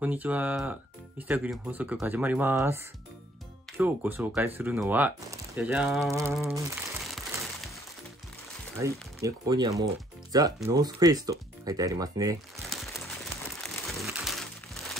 こんにちは。ミスターグリーン放送局始まります。今日ご紹介するのは、じゃじゃーん。はい。ね、ここにはもう、ザ・ノースフェイスと書いてありますね。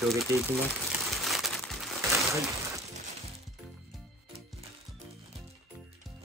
広げていきます。はい。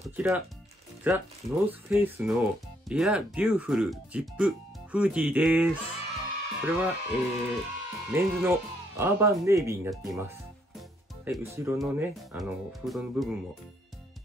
こちら、ザ・ノースフェイスのリアビュー・フル・ジップ・フーディーです。これは、えー、メンズのアーバンネイビーになっています。はい、後ろのね、あの、フードの部分も、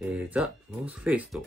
えー、ザ・ノースフェイスと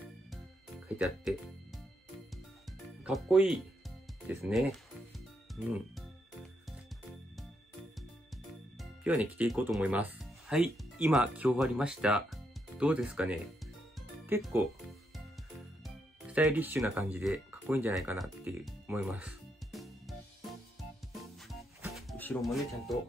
書いてあって、かっこいいですね。うん。今日はね、着ていこうと思います。はい、今、着終わりました。どうですかね結構、スタイリッシュな感じでかっこいいんじゃないかなって思います。後ろもね、ちゃんと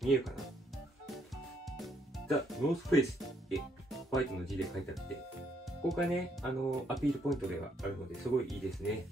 見えるかな。ザ・ノースフェイスってホワイトの字で書いてあって、ここがね、あの、アピールポイントではあるので、すごいいいですね。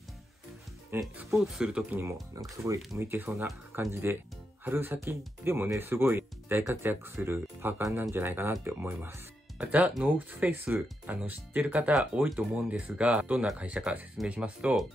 ね、スポーツするときにも、なんかすごい向いてそうな感じで、春先でもね、すごい大活躍するパーカーなんじゃないかなって思います。ザ・ノースフェイス、あの、知ってる方多いと思うんですが、どんな会社か説明しますと、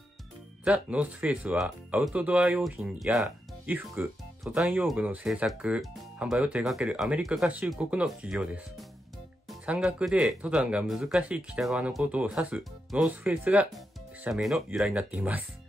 ザ・ノースフェイスはアウトドア用品や衣服、登山用具の製作、販売を手掛けるアメリカ合衆国の企業です。山岳で登山が難しい北側のことを指すノースフェイスが社名の由来になっています。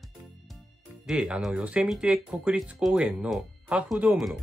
で、あの、ヨセミテ国立公園のハーフドームの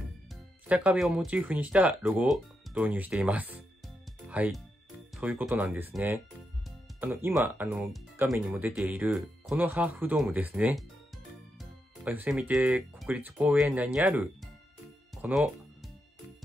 北壁をモチーフにしたロゴを導入しています。はい。そういうことなんですね。あの、今、あの、画面にも出ている、このハーフドームですね。ヨセミテ国立公園内にある、この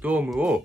ドームを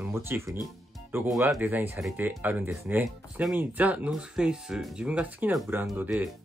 モチーフにロゴがデザインされてあるんですね。ちなみにザ・ノースフェイス、自分が好きなブランドで、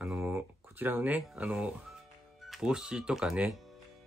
あの、こちらのね、あの、帽子とかね、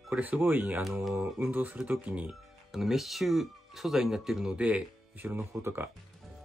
これすごい、あの、運動するときに、あの、メッシュ素材になってるので、後ろの方とか、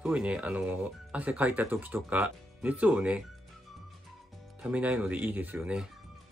すごいね、あの、汗かいた時とか、熱をね、ためないのでいいですよね。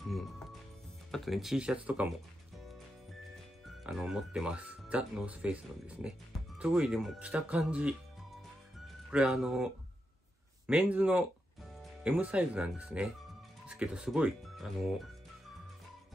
うん。あとね、T シャツとかも、あの、持ってます。ザ・ノースフェイスのですね。すごいでも着た感じ。これあの、メンズの M サイズなんですね。ですけど、すごい、あの、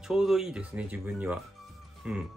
ちょうどいいですね、自分には。うん。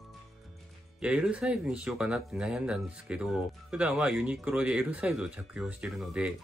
いや、L サイズにしようかなって悩んだんですけど、普段はユニクロで L サイズを着用してるので、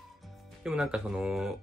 でもなんかその、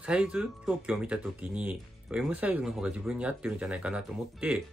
サイズ表記を見たときに、M サイズの方が自分に合ってるんじゃないかなと思って、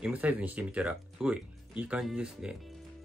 M サイズにしてみたら、すごいいい感じですね。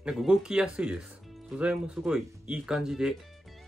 なんか動きやすいです。素材もすごいいい感じで、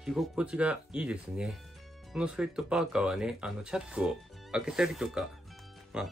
着心地がいいですね。このスウェットパーカーはね、あの、チャックを開けたりとか、まあ、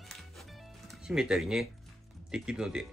閉めたりね、できるので、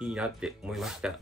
いいなって思いました。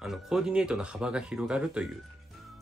あの、コーディネートの幅が広がるという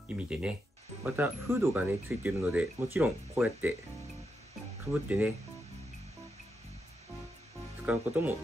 意味でね。また、フードがね、ついてるので、もちろんこうやって、かぶってね、使うことも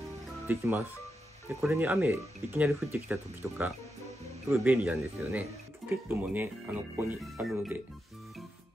できます。でこれに雨いきなり降ってきた時とか、すごい便利なんですよね。ポケットもね、あの、ここにあるので、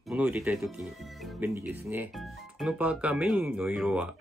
物を入れたい時に便利ですね。このパーカーメインの色は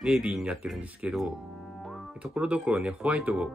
ネイビーになってるんですけど、ところどころね、ホワイトを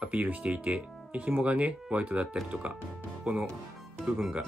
アピールしていて、で紐がね、ホワイトだったりとか、ここの部分が、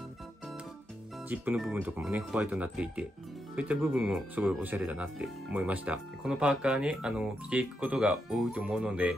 ジップの部分とかもね、ホワイトになっていて、そういった部分もすごいおしゃれだなって思いました。このパーカーね、あの、着ていくことが多いと思うので、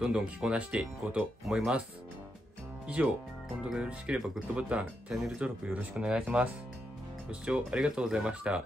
どんどん着こなしていこうと思います。以上、今度がよろしければグッドボタン、チャンネル登録よろしくお願いします。ご視聴ありがとうございました。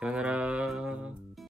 さよなら